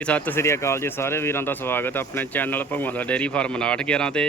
ਸਤਿ ਸ੍ਰੀ ਅਕਾਲ ਜੀ ਸਾਰੇ ਵੀਰਾਂ ਦਾ ਸਵਾਗਤ ਹੈ ਆਪਣੇ ਚੈਨਲ ਭਗਵਾਨ ਦਾ ਡੇਰੀ ਫਾਰਮ 911 ਤੇ।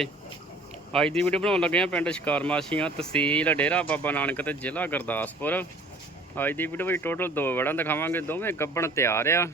ਅੱਜ ਦੀ ਵੀਡੀਓ ਬਣਾਉਣ ਲੱਗੇ ਆ ਪਿੰਡ ਸ਼ਿਕਾਰ ਮਾਸੀਆਂ ਤਹਿਸੀਲ ਡੇਰਾ ਬਾਬਾ ਨਾਨਕ ਤੇ ਜ਼ਿਲ੍ਹਾ ਗੁਰਦਾਸਪੁਰ। ਅੱਜ ਦੀ ਵੀਡੀਓ ਵਿੱਚ ਟੋਟਲ ਦੋ ਵੜਾਂ ਦਿਖਾਵਾਂਗੇ ਦੋਵੇਂ ਗੱਬਣ ਤਿਆਰ ਆ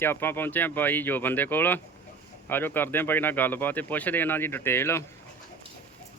ਤੇ ਆਪਾਂ ਪਹੁੰਚੇ ਆ ਬਾਈ ਜੋ ਬੰਦੇ ਕੋਲ। ਆਜੋ ਕਰਦੇ ਆ ਬਾਈ ਨਾਲ ਗੱਲਬਾਤ ਤੇ ਪੁੱਛਦੇ ਇਹਨਾਂ ਦੀ ਡਿਟੇਲ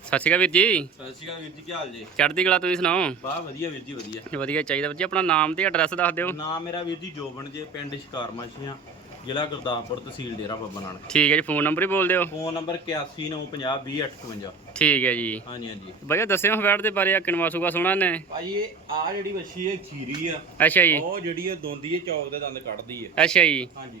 ਸਤਿ ਸ਼੍ਰੀ ਅਕਾਲ ਵੀਰ ਜੀ। ਸਤਿ ਸ਼੍ਰੀ ਅਕਾਲ ਵੀਰ ਜੀ ਕੀ ਹਾਲ ਜੀ? ਚੜ੍ਹਦੀ ਕਲਾ ਤੁਸੀਂ ਸੁਣਾਓ? ਵਾਹ ਵਧੀਆ ਵੀਰ ਜੀ ਵਧੀਆ। ਵਧੀਆ ਚਾਹੀਦਾ ਵੀਰ ਜੀ ਆਪਣਾ ਨਾਮ ਤੇ ਐਡਰੈਸ ਦੱਸ ਦਿਓ। ਨਾਮ ਮੇਰਾ ਵੀਰ ਜੀ ਜੋਬਨ ਜੇ ਪਿੰਡ ਸ਼ਿਕਾਰ ਮਾਛੀਆਂ ਜ਼ਿਲ੍ਹਾ ਗੁਰਦਾਸਪੁਰ ਤਹਿਸੀਲ ਡੇਰਾ ਬਾਬਾ ਨਾਨਕ। ਠੀਕ ਹੈ ਜੀ ਫੋਨ ਨੰਬਰ ਹੀ ਬੋਲ ਦਿਓ। ਫੋਨ ਨੰਬਰ 8195020858 ਠੀਕ ਹੈ ਜੀ। ਹਾਂਜੀ ਹਾਂਜੀ। ਭਈਆ ਦੱਸਿਓ ਹਵੈੜ ਦੇ ਬਾਰੇ ਆ ਕਿਨਵਾ ਸੂਗਾ ਸੋਹਣਾ ਨੇ ਭਾਈ ਇਹ ਆ ਜਿਹੜੀ ਵੱਛੀ ਹੈ ਖੀਰੀ ਆ। ਅੱਛਾ ਜੀ। ਉਹ ਜਿਹੜੀ ਹੈ ਦੋਂਦੀ ਹੈ ਚੌਕ ਦੇ ਦੰਦ ਕੱਢਦੀ ਹੈ। ਅੱਛਾ ਜੀ। ਹਾਂਜੀ।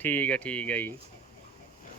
ਠੀਕ ਹੈ ਠੀਕ ਹੈ ਜੀ।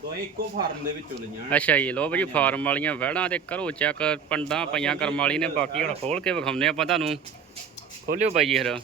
ਦੋਵੇਂ ਇੱਕੋ ਫਾਰਮ ਦੇ ਵਿੱਚੋਂ ਲਈਆਂ ਅੱਛਾ ਜੀ ਲੋ ਭਾਜੀ ਫਾਰਮ ਵਾਲੀਆਂ ਵਹਿੜਾਂ ਤੇ ਕਰੋ ਚੈੱਕ ਪੰਡਾਂ ਪਈਆਂ ਕਰਮ ਵਾਲੀ ਨੇ ਬਾਕੀ ਹੁਣ ਖੋਲ ਕੇ ਵਿਖਾਉਂਦੇ ਆਪਾਂ ਤੁਹਾਨੂੰ। ਖੋਲਿਓ ਬਾਈ ਜੀ ਫਿਰ।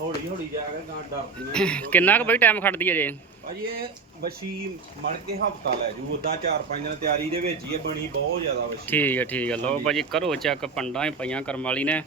ਹੌਲੀ ਹੌਲੀ ਜਾ ਕੇ ਗਾਂ ਡਰਦੀਆਂ ਕਿੰਨਾ ਕੁ ਬਈ ਟਾਈਮ ਖੜਦੀ ਹੈ ਜੇ? ਭਾਜੀ ਇਹ ਵੱਛੀ ਮੜ ਕੇ ਹਫਤਾ ਲੈ ਜੂ ਉਦਾਂ 4-5 ਦਿਨ ਤਿਆਰੀ ਦੇ ਵਿੱਚ ਹੀ ਇਹ ਬਣੀ ਬਹੁਤ ਜ਼ਿਆਦਾ ਵੱਛੀ ਠੀਕ ਹੈ ਠੀਕ ਹੈ ਲੋ ਭਾਜੀ ਕਰੋ ਚੈੱਕ ਪੰਡਾਂ ਹੀ ਪਈਆਂ ਕਰਮ ਵਾਲੀ ਨੇ।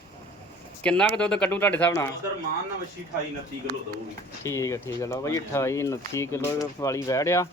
ਕਿੰਨਾ ਕੁ ਦੁੱਧ ਕੱਢੂ ਤੁਹਾਡੇ ਹਿਸਾਬ ਨਾਲ? ਉਧਰ ਮਾਨ ਨਾਲ ਵੱਛੀ 28-29 ਕਿਲੋ ਦਊਗੀ। ਠੀਕ ਹੈ ਠੀਕ ਹੈ ਲੋ ਭਾਜੀ 28 29 ਕਿਲੋ ਵਾਲੀ ਵਹਿੜਿਆ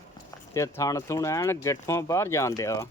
ਤੇ ਥਣ ਥੁਣ ਐਨ ਗਿੱਠੋਂ ਬਾਹਰ ਜਾਣ ਦਿਆ ਵਾ।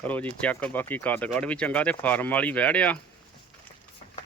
ਕਰੋ ਜੀ ਚੈੱਕ ਬਾਕੀ ਕੱਦ ਕਾਠ ਵੀ ਚੰਗਾ ਤੇ ਫਾਰਮ ਵਾਲੀ ਵਹਿੜਿਆ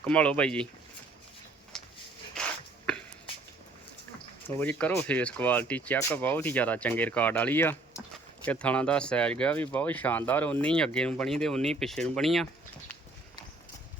ਕਮਾਲੋ ਬਾਈ ਜੀ। ਉਹ ਜੀ, ਕਰੋ ਫੇਸ ਕੁਆਲਿਟੀ ਚੈੱਕ ਬਹੁਤ ਹੀ ਜ਼ਿਆਦਾ ਚੰਗੇ ਰਿਕਾਰਡ ਵਾਲੀ ਆ। ਤੇ ਥਣਾ ਦਾ ਸਾਈਜ਼ ਗਿਆ ਵੀ ਬਹੁਤ ਸ਼ਾਨਦਾਰ ਉਨੀ ਹੀ ਅੱਗੇ ਨੂੰ ਬਣੀ ਤੇ ਉਨੀ ਪਿੱਛੇ ਨੂੰ ਬਣੀ ਆ।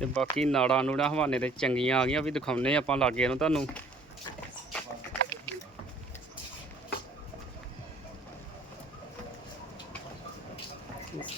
ਤੇ ਬਾਕੀ ਨਾੜਾਂ ਨੂੜਾਂ ਹਵਾਨੇ ਤੇ ਚੰਗੀਆਂ ਆ ਗਈਆਂ, ਵੀ ਦਿਖਾਉਨੇ ਆਪਾਂ ਲਾਗੇ ਨੂੰ ਤੁਹਾਨੂੰ।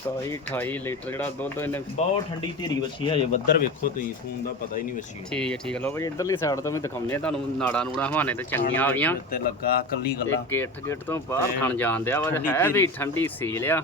ਸਤਾਈ 28 ਲੀਟਰ ਜਿਹੜਾ ਦੁੱਧ ਇਹਨੇ ਬਹੁਤ ਠੰਡੀ ਧੀਰੀ ਵੱਛੀ ਹਜੇ ਬੱਦਰ ਵੇਖੋ ਤੁਸੀਂ ਸੂਨ ਦਾ ਪਤਾ ਹੀ ਨਹੀਂ ਵੱਛੀ ਨੂੰ। ਠੀਕ ਹੈ ਠੀਕ ਹੈ। ਲਓ ਭਾਜੀ ਇਧਰਲੀ ਸਾਈਡ ਤੋਂ ਵੀ ਦਿਖਾਉਂਦੇ ਆ ਤੁਹਾਨੂੰ ਨਾੜਾ ਨੂੜਾ ਹਵਾਨੇ ਤੇ ਚੰਗੀਆਂ ਆ ਗਈਆਂ। ਤੇ ਲੱਗਾ ਕੱਲੀ ਤੇ ਗੇਟ ਗੇਟ ਤੋਂ ਬਾਹਰ ਥਣ ਜਾਣ ਦਿਆ ਵਾ ਤੇ ਹੈ ਵੀ ਠੰਡੀ ਸੀਲ ਆ।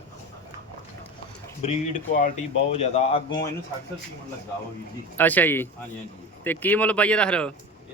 ਬਰੀਡ ਕੁਆਲਿਟੀ ਬਹੁਤ ਜ਼ਿਆਦਾ ਅੱਗੋਂ ਇਹਨੂੰ ਸਖਤ ਸੀਮਨ ਲੱਗਾ ਵਾ ਵੀਰ ਜੀ। ਅੱਛਾ ਜੀ। ਹਾਂਜੀ ਹਾਂਜੀ। ਤੇ ਕੀ ਮੁੱਲ ਪਾਈਏ ਦਾ ਫਿਰ?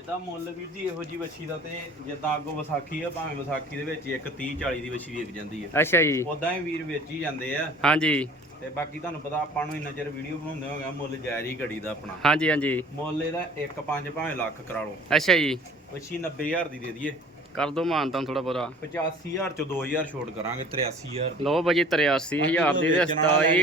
ਇਹਦਾ ਮੁੱਲ ਵੀਰ ਜੀ ਇਹੋ ਜੀ ਵੱਛੀ ਦਾ ਤੇ ਜਿੱਦਾਂ ਅੱਗੋਂ ਵਿਸਾਖੀ ਆ ਭਾਵੇਂ ਵਿਸਾਖੀ ਦੇ ਵਿੱਚ ਇੱਕ 30 40 ਦੀ ਵੱਛੀ ਵਿਕ ਜਾਂਦੀ ਹੈ ਅੱਛਾ ਜੀ। ਉਦਾਂ ਹੀ ਵੀਰ ਵੇਚ ਜਾਂਦੇ ਆ। ਹਾਂਜੀ। ਤੇ ਬਾਕੀ ਤੁਹਾਨੂੰ ਪਤਾ ਆਪਾਂ ਨੂੰ ਇੰਨਾ ਚਿਰ ਵੀਡੀਓ ਬਣਾਉਂਦੇ ਹੋ ਗਿਆ ਮੁੱਲ ਜਾਇਜ਼ ਹੀ ਘੜੀ ਦਾ ਆਪਣਾ। ਹਾਂਜੀ ਹਾਂਜੀ। ਮੁੱਲ ਇਹਦਾ 1 5 ਭਾਵੇਂ ਲੱਖ ਕਰਾ ਲਓ। ਅੱਛਾ ਜੀ। ਵੱਛੀ 90000 ਦੀ ਦੇ ਦਈਏ। ਕਰ ਦੋ ਮਾਨਤਾਂ ਥੋੜਾ ਬੋਰਾ 85000 ਚੋਂ 2000 ਛੋਟ ਕਰਾਂਗੇ 83000 ਲਓ ਭਾਜੀ 83000 ਦੀ ਤੇ 27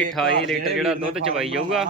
28 ਲੀਟਰ ਜਿਹੜਾ ਦੁੱਧ ਚਵਾਈ ਜਾਊਗਾ।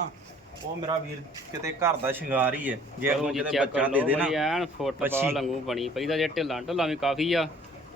ਉਹ ਮੇਰਾ ਵੀਰ ਕਿਤੇ ਘਰ ਦਾ ਸ਼ਿੰਗਾਰ ਹੀ ਹੈ। ਜੇ ਜੀ ਕਿਤੇ ਬੱਚਾ ਦੇ ਦੇ ਨਾ ਐਨ ਫੁੱਟਬਾਲ। ਵਾਂਗੂ ਬਣੀ ਪਈਦਾ ਜੇ ਢਿੱਲਾਂ ਢੁੱਲਾਂ ਵੀ ਕਾਫੀ ਆ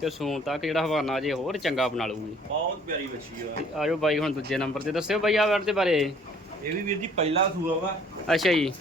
ਤੇ ਸੂਣ ਤੱਕ ਜਿਹੜਾ ਹਵਾਨਾ ਜੇ ਹੋਰ ਚੰਗਾ ਬਣਾ ਲਊਗੀ। ਬਹੁਤ ਪਿਆਰੀ ਵੱਛੀ ਆ। ਤੇ ਆਜੋ ਬਾਈ ਹੁਣ ਦੂਜੇ ਨੰਬਰ ਤੇ ਦੱਸਿਓ ਬਾਈ ਆ ਵੜ ਦੇ ਬਾਰੇ। ਇਹ ਵੀ ਵੀਰ ਜੀ ਪਹਿਲਾ ਸੂਆ ਵਾ। ਅੱਛਾ ਜੀ।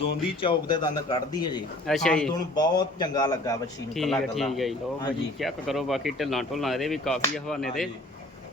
ਦੋਂਦੀ ਚੌਕ ਦੇ ਦੰਦ ਕੱਢਦੀ ਹੈ ਜੀ। ਅੱਛਾ ਜੀ। ਤੁਹਾਨੂੰ ਬਹੁਤ ਚੰਗਾ ਲੱਗਾ ਵੱਛੀ ਨੂੰ ਠੀਕ ਕੱਲਾ ਹੈ ਕੱਲਾ ਠੀਕ ਹੈ ਜੀ ਭਾਜੀ ਹਾਂਜੀ। ਚੈੱਕ ਕਰੋ ਬਾਕੀ ਢਿੱਲਾਂ ਢੁੱਲਾਂ ਇਹਦੇ ਵੀ ਕਾਫੀ ਆ ਹਵਾਨੇ ਹਾਂਜੀ।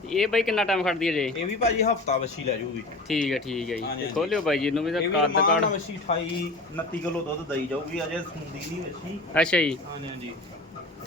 ਇਹ ਬਾਈ ਕਿੰਨਾ ਟਾਈਮ ਖੜਦੀ ਹੈ ਜੇ? ਇਹ ਵੀ ਭਾਜੀ ਹਫਤਾ ਵੱਛੀ ਲੈ ਜੂਗੀ। ਠੀਕ ਹੈ ਠੀਕ ਹੈ ਜੀ। ਹਾਂਜੀ, ਤੇ ਹਾਂਜੀ। ਖੋਲਿਓ ਬਾਈ ਜੀ ਨੂੰ ਵੀ ਤਾਂ ਇਹ ਵੀ ਕੱਦ ਮਾਨ ਵੱਛੀ 28 29 ਕਿਲੋ ਦੁੱਧ ਦਈ ਜਾਊਗੀ ਅਜੇ ਸੁੰਦੀ ਨਹੀਂ ਵੱਛੀ। ਅੱਛਾ ਜੀ। ਹਾਂਜੀ ਹਾਂਜੀ।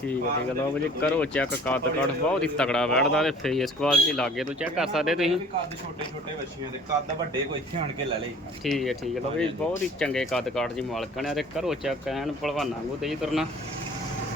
ਠੀਕ ਹੈ ਠੀਕ ਹੈ। ਲਓ ਭਾਜੀ ਕਰੋ ਚੈੱਕ ਕੱਦ ਕਾੜ। ਬਹੁਤ ਹੀ ਤਗੜਾ ਬੈਠਦਾ ਤੇ ਫੇਸ ਕੁਆਲਿਟੀ ਲਾਗੇ ਤੋਂ ਚੈੱਕ ਕਰ ਸਕਦੇ ਇਹ ਤੁਸੀਂ। ਵੀ ਕੱਦ ਛੋਟੇ ਛੋਟੇ ਵੱਛੀਆਂ ਦੇ। ਕੱਦ ਵੱਡੇ ਕੋਈ ਇੱਥੇ ਆਣ ਕੇ ਲੈ ਲੇ ਠੀਕ ਹੈ ਠੀਕ ਹੈ। ਲਓ ਭਾਜੀ ਬਹੁਤ ਹੀ ਚੰਗੇ ਕੱਦ ਕਾਠ ਜੀ ਮਾਲਕਣ ਆ ਤੇ ਕਰੋ ਚੈੱਕ ਐਨ ਭਲਵਾਨਾਂ ਨੂੰ ਤੇ ਜੀ ਤੁਰਨਾ।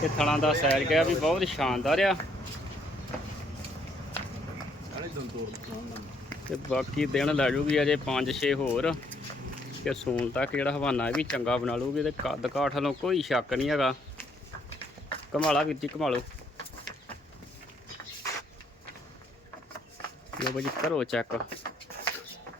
ਤੇ ਥਣਾ ਦਾ ਸਾਈਜ਼ ਗਿਆ ਵੀ ਬਹੁਤ ਸ਼ਾਨਦਾਰ ਆ। ਤੇ ਬਾਕੀ ਦਿਨ ਲੈ ਜੂਗੀ ਅਜੇ 5-6 ਹੋਰ। ਤੇ ਸੂਨ ਤੱਕ ਜਿਹੜਾ ਹਵਾਨਾ ਇਹ ਵੀ ਚੰਗਾ ਬਣਾ ਲੂਗੀ ਤੇ ਕੱਦ ਕਾਠ ਵੱਲੋਂ ਕੋਈ ਸ਼ੱਕ ਨਹੀਂ ਹੈਗਾ। ਕਮਾਲਾ ਵੀਰ ਜੀ ਕਮਾਲੋ ਲੋ ਬਾਜੀ ਕਰੋ ਚੈੱਕ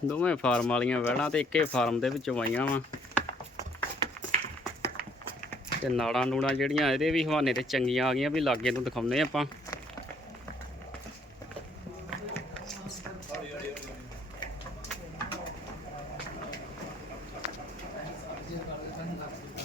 ਦੋਵੇਂ ਫਾਰਮ ਵਾਲੀਆਂ ਵਹਿਣਾ ਤੇ ਇੱਕੇ ਫਾਰਮ ਦੇ ਵਿੱਚ ਵਾਈਆਂ ਵਾ। ਤੇ ਨਾੜਾਂ ਨੂੜਾਂ ਜਿਹੜੀਆਂ ਇਹਦੇ ਵੀ ਹਵਾਨੇ ਤੇ ਚੰਗੀਆਂ ਆ ਗਈਆਂ, ਵੀ ਲਾਗੇ ਤੋਂ ਦਿਖਾਉਂਦੇ ਆਪਾਂ।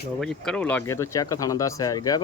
ਲੋ ਬਾਜੀ ਕਰੋ ਲਾਗੇ ਤੋਂ ਚੈੱਕ ਥਣ ਦਾ ਸਾਈਜ਼ ਗੈਪ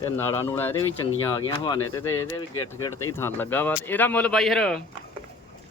ਤੇ ਨਾੜਾਂ ਨੂੜਾਂ ਇਹਦੇ ਵੀ ਚੰਗੀਆਂ ਆ ਗਈਆਂ ਹਵਾਨੇ ਤੇ ਤੇ ਇਹਦੇ ਵੀ ਗਿੱਠ ਗਿੱਠ ਤੇ ਹੀ ਥਣ ਲੱਗਾ ਵਾ। ਇਹਦਾ ਮੁੱਲ ਬਾਈ ਫਿਰ?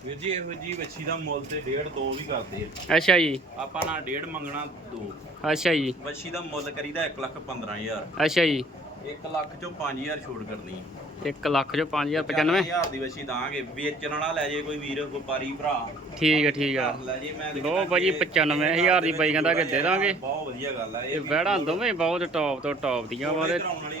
ਵੀਰ ਜੀ ਇਹੋ ਜੀ ਵੱਛੀ ਦਾ ਮੁੱਲ ਤੇ ਡੇਢ ਦੋ ਵੀ ਕਰਦੇ ਆ। ਅੱਛਾ ਜੀ। ਆਪਾਂ ਨਾ ਡੇਢ ਮੰਗਣਾ ਦੋ। ਅੱਛਾ ਜੀ। ਵੱਛੀ ਦਾ ਮੁੱਲ ਕਰੀਦਾ 1 ਲੱਖ 15000 ਅੱਛਾ ਜੀ। 1 ਲੱਖ ਚੋਂ 5000 ਛੋਟ ਕਰਨੀ। 1 ਲੱਖ ਚੋਂ 5095 ਹਜ਼ਾਰ ਦੀ ਵੱਛੀ ਦਾਂਗੇ ਵੇਚਣ ਵਾਲਾ ਲੈ ਜੇ ਕੋਈ ਵੀਰ ਵਪਾਰੀ ਭਰਾ। ਠੀਕ ਹੈ ਠੀਕ ਆ। ਲੈ ਜੇ ਮੈਂ ਲੋ ਬਾਜੀ 95000 ਦੀ ਬਾਈ ਕਹਿੰਦਾ ਕਿ ਦੇ ਦਾਂਗੇ। ਬਹੁਤ ਵਧੀਆ ਗੱਲ ਆ ਇਹ ਇਹ ਵਹਿੜਾਂ ਦੋਵੇਂ ਬਹੁਤ ਟੌਪ ਤੋਂ ਟੌਪ ਦੀਆਂ ਵਾ ਤੇ ਕਰਾਉਣ ਵਾਲੀ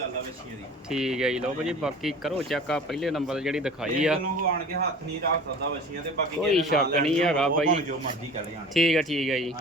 ਗੱਲ ਆ ਵੱਛੀਆਂ ਦੀ। ਠੀਕ ਹੈ ਜੀ ਲੋ ਬਾਜੀ ਬਾਕੀ ਕਰੋ ਚੈੱਕ ਆ ਪਹਿਲੇ ਨੰਬਰ ਤੇ ਜਿਹੜੀ ਦਿਖਾਈ ਆ। ਨੂੰ ਆਣ ਕੇ ਹੱਥ ਨਹੀਂ ਰੱਖ ਸਕਦਾ ਵੱਛੀਆਂ ਤੇ ਬਾਕੀ ਕੋਈ ਸ਼ੱਕ ਨਹੀਂ ਹੈਗਾ ਜੋ ਮਰਜ਼ੀ ਕਰ ਜਾਣ। ਠੀਕ ਹੈ ਠੀਕ ਹੈ ਜੀ।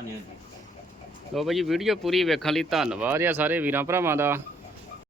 ਲੋ ਬਾਜੀ ਵੀਡੀਓ ਪੂਰੀ ਵੇਖਣ ਲਈ ਧੰਨਵਾਦ ਆ ਸਾਰੇ ਵੀਰਾਂ ਭਰਾਵਾਂ ਦਾ।